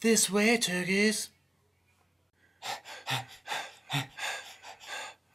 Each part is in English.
This way, turkeys.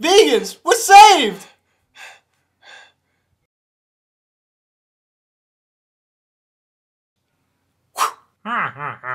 Vegans, we're saved!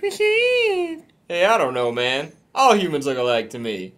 Vegans, we're! Hey, I don't know, man. All humans look alike to me.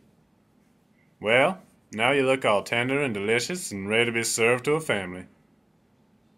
Well, now you look all tender and delicious and ready to be served to a family.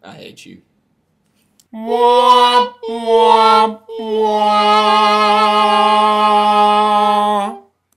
I hate you. Womp,